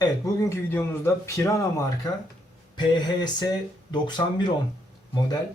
Evet bugünkü videomuzda Pirana marka PHS 9110 model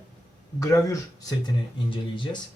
gravür setini inceleyeceğiz.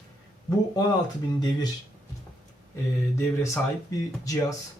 Bu 16.000 devir e, devre sahip bir cihaz.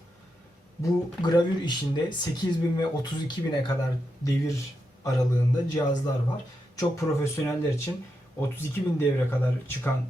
Bu gravür işinde 8000 ve 32.000'e kadar devir aralığında cihazlar var. Çok profesyoneller için 32.000 devre kadar çıkan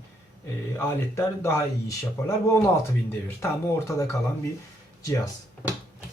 e, aletler daha iyi iş yaparlar. Bu 16.000 devir. Tam ortada kalan bir cihaz.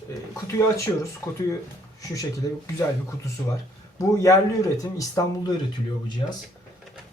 E, kutuyu açıyoruz. Kutuyu şu şekilde güzel bir kutusu var. Bu yerli üretim. İstanbul'da üretiliyor bu cihaz.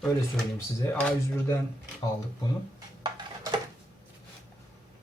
Öyle söyleyeyim size. A101'den aldık bunu.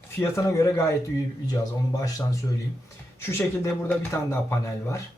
Fiyatına göre gayet iyi bir cihaz. Onu baştan söyleyeyim. Şu şekilde burada bir tane daha panel var.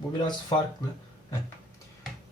Bu biraz farklı. Heh.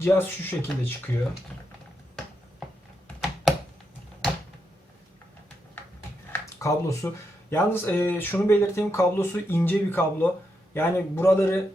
Cihaz şu şekilde çıkıyor. Kablosu. Yalnız e, şunu belirteyim kablosu ince bir kablo. Yani buraları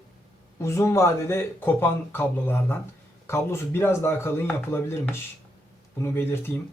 uzun vadede kopan kablolardan. Kablosu biraz daha kalın yapılabilirmiş. Bunu belirteyim.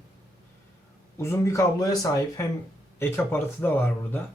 Uzun bir kabloya sahip hem ek aparatı da var burada.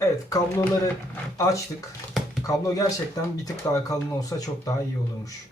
Evet kabloları açtık. Kablo gerçekten bir tık daha kalın olsa çok daha iyi olurmuş.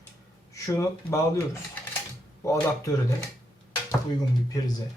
Şunu bağlıyoruz. Bu adaptörü de uygun bir prize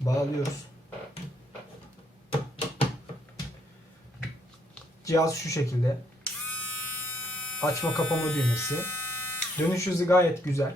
bağlıyoruz. Cihaz şu şekilde. Açma kapama düğmesi. Dönüş hızı gayet güzel.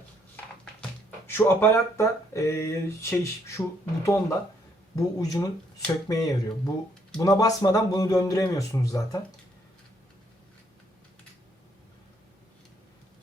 Şu aparat da eee, şey şu buton da bu ucunu sökmeye yarıyor. Bu buna basmadan bunu döndüremiyorsunuz zaten.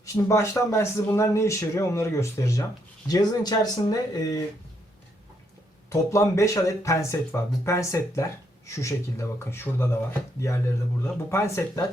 Şimdi baştan ben size bunlar ne işe yarıyor onları göstereceğim. Cihazın içerisinde eee, toplam 5 adet penset var. Bu pensetler şu şekilde bakın şurada da var. Diğerleri de burada. Bu pensetler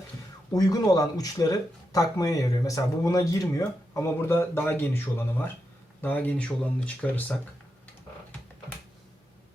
uygun olan uçları takmaya yarıyor. Mesela bu buna girmiyor ama burada daha geniş olanı var. Daha geniş olanını çıkarırsak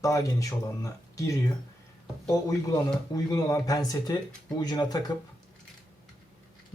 daha geniş olanına giriyor. O uygulanı, uygun olan penseti bu ucuna takıp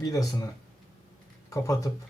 vidasını kapatıp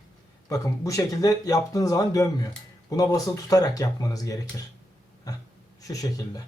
bakın bu şekilde yaptığınız zaman dönmüyor. Buna basılı tutarak yapmanız gerekir. Heh, şu şekilde.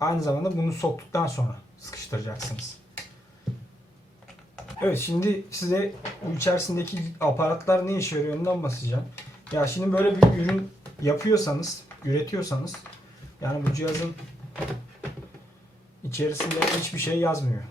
Aynı zamanda bunu soktuktan sonra sıkıştıracaksınız. Evet şimdi size bu içerisindeki aparatlar ne işe yarıyor ondan bahsedeceğim. Ya şimdi böyle bir ürün yapıyorsanız, üretiyorsanız yani bu cihazın içerisinde hiçbir şey yazmıyor.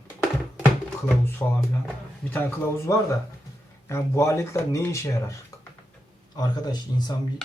Kılavuz falan filan. Bir tane kılavuz var da yani bu aletler ne işe yarar? Arkadaş insan bir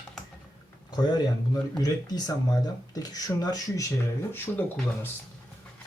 koyar yani bunları ürettiysen madem de ki şunlar şu işe yarıyor. Şurada kullanırsın.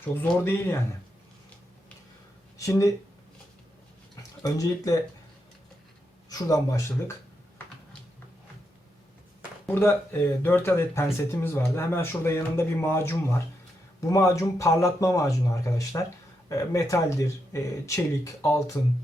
Çok zor değil yani. Şimdi öncelikle şuradan başladık. Burada e, 4 adet pensetimiz vardı. Hemen şurada yanında bir macun var. Bu macun parlatma macunu arkadaşlar. E, metaldir, e, çelik, altın,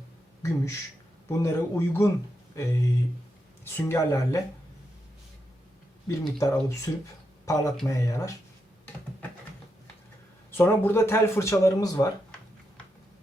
gümüş. Bunları uygun e, süngerlerle bir miktar alıp sürüp parlatmaya yarar. Sonra burada tel fırçalarımız var.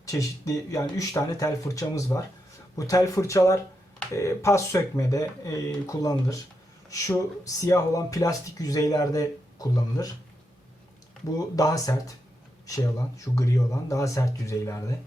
Çeşitli yani 3 tane tel fırçamız var. Bu tel fırçalar e, pas sökmede e, kullanılır. Şu siyah olan plastik yüzeylerde kullanılır. Bu daha sert şey olan, şu gri olan daha sert yüzeylerde.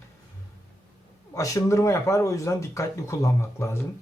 Aşındırma yapar o yüzden dikkatli kullanmak lazım.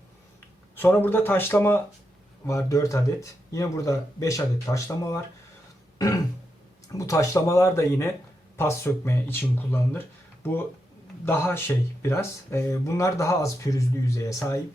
Sonra burada taşlama var 4 adet. Yine burada 5 adet taşlama var. Bu taşlamalar da yine pas sökme için kullanılır. Bu daha şey biraz. e, bunlar daha az pürüzlü yüzeye sahip.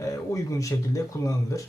e, uygun şekilde kullanılır.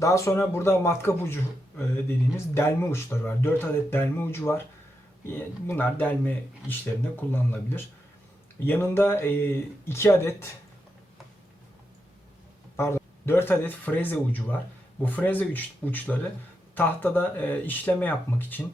Daha sonra burada matkap ucu e, dediğimiz delme uçları var. 4 adet delme ucu var. E, Bunlar delme işlerinde kullanılabilir. Yanında 2 adet pardon 4 adet freze ucu var. Bu freze uç, uçları tahtada e, işleme yapmak için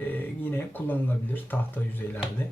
e, yine kullanılabilir tahta yüzeylerde.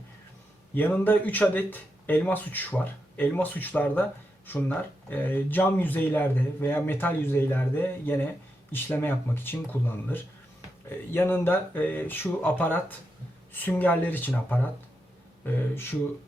Yanında 3 adet elmas uç var. Elmas uçlarda şunlar e, cam yüzeylerde veya metal yüzeylerde yine işleme yapmak için kullanılır. E, yanında e, şu aparat süngerler için aparat. E, şu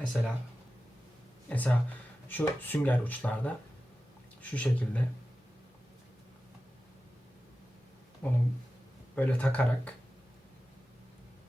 mesela mesela şu sünger uçlarda şu şekilde onu böyle takarak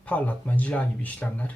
parlatma, cila gibi işlemler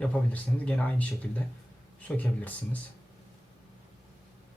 yapabilirsiniz. Gene aynı şekilde sökebilirsiniz.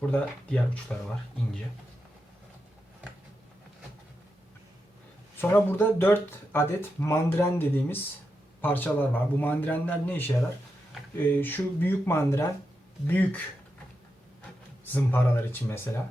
Burada diğer uçları var ince. Sonra burada 4 adet mandren dediğimiz parçalar var. Bu mandrenler ne işe yarar? Ee, şu büyük mandren büyük zımparalar için mesela.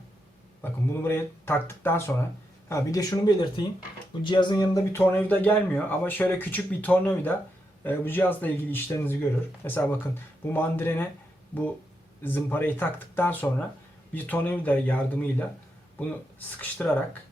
Bakın bunu buraya taktıktan sonra ha bir de şunu belirteyim. Bu cihazın yanında bir tornavida gelmiyor ama şöyle küçük bir tornavida e, bu cihazla ilgili işlerinizi görür. Mesela bakın bu mandrene bu zımparayı taktıktan sonra bir tornavida yardımıyla bunu sıkıştırarak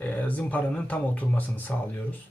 e, zımparanın tam oturmasını sağlıyoruz.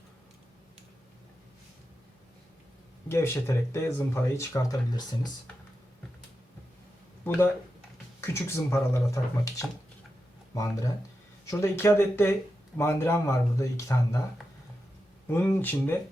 Gevşeterek de zımparayı çıkartabilirsiniz. Bu da küçük zımparalara takmak için mandren. Şurada iki adet de mandren var burada iki tane daha. Bunun içinde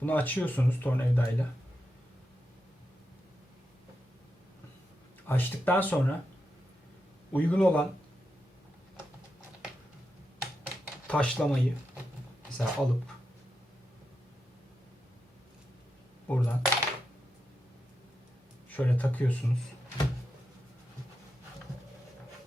bunu açıyorsunuz tornavidayla. Açtıktan sonra uygun olan taşlamayı mesela alıp buradan şöyle takıyorsunuz.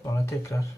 Sonra tekrar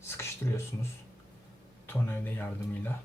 sıkıştırıyorsunuz tornavida yardımıyla.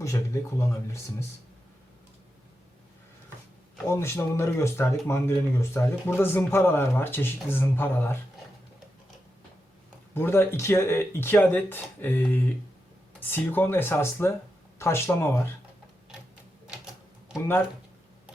Bu şekilde kullanabilirsiniz. Onun dışında bunları gösterdik. Mandilini gösterdik. Burada zımparalar var. Çeşitli zımparalar. Burada iki, e, iki adet e, silikon esaslı taşlama var. Bunlar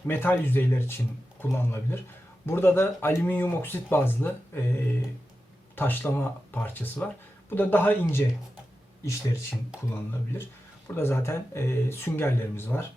metal yüzeyler için kullanılabilir. Burada da alüminyum oksit bazlı e, taşlama parçası var. Bu da daha ince işler için kullanılabilir. Burada zaten e, süngerlerimiz var.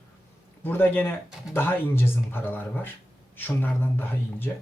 Burada gene daha ince zımparalar var. Şunlardan daha ince.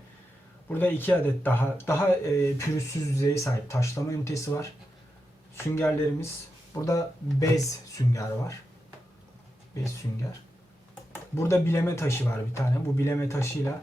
Burada iki adet daha daha e, pürüzsüz yüzeye sahip taşlama ünitesi var. Süngerlerimiz. Burada bez sünger var. Bez sünger. Burada bileme taşı var bir tane. Bu bileme taşıyla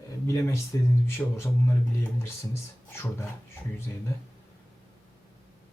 e, bilemek istediğiniz bir şey olursa bunları bileyebilirsiniz. Şurada, şu yüzeyde.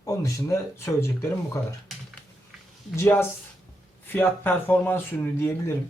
Onun dışında söyleyeceklerim bu kadar. Cihaz fiyat performans ürünü diyebilirim.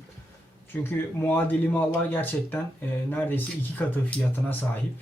Çünkü muadili mallar gerçekten e, neredeyse iki katı fiyatına sahip.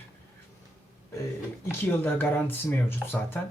E, iki yılda garantisi mevcut zaten.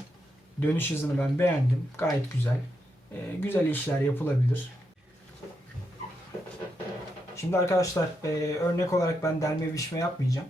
Dönüş hızını ben beğendim. Gayet güzel. E, güzel işler yapılabilir. Şimdi arkadaşlar e, örnek olarak ben delme biçme yapmayacağım.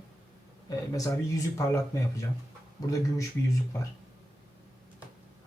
E, mesela bir yüzük parlatma yapacağım. Burada gümüş bir yüzük var.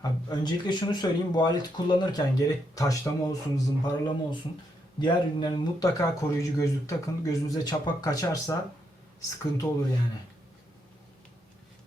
Ha, öncelikle şunu söyleyeyim. Bu aleti kullanırken gerek taşlama olsun, zımparalama olsun diğer ürünlerin mutlaka koruyucu gözlük takın. Gözünüze çapak kaçarsa sıkıntı olur yani.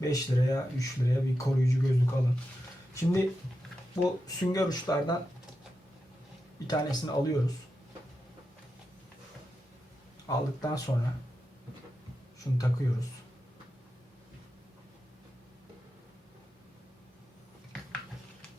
5 liraya 3 liraya bir koruyucu gözlük alın. Şimdi bu sünger uçlardan bir tanesini alıyoruz. Aldıktan sonra şunu takıyoruz.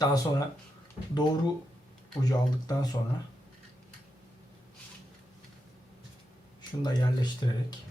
Daha sonra doğru ucu aldıktan sonra şunu da yerleştirerek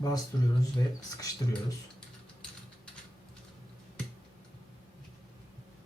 bastırıyoruz ve sıkıştırıyoruz.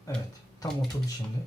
Evet, tam oturdu şimdi.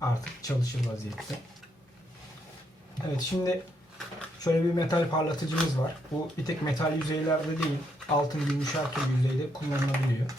Artık çalışır vaziyette. Evet, şimdi şöyle bir metal parlatıcımız var. Bu bir tek metal yüzeylerde değil, altın gümüş her türlü yüzeyde kullanılabiliyor.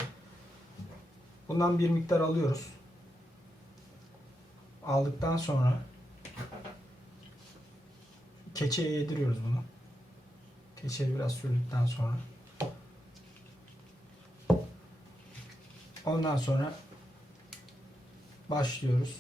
Bundan bir miktar alıyoruz. Aldıktan sonra keçeye yediriyoruz bunu. Keçeye biraz sürdükten sonra ondan sonra başlıyoruz.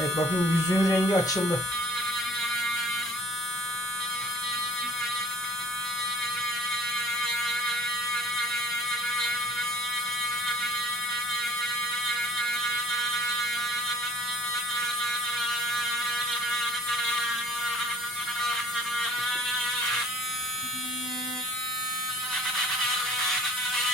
Evet bakın yüzüğün rengi açıldı.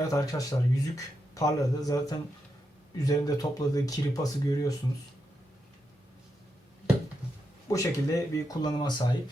Evet arkadaşlar yüzük parladı. Zaten üzerinde topladığı kiri pası görüyorsunuz. Bu şekilde bir kullanıma sahip.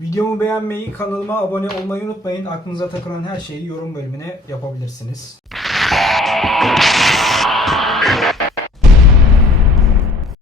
Videomu beğenmeyi, kanalıma abone olmayı unutmayın. Aklınıza takılan her şeyi yorum bölümüne yapabilirsiniz.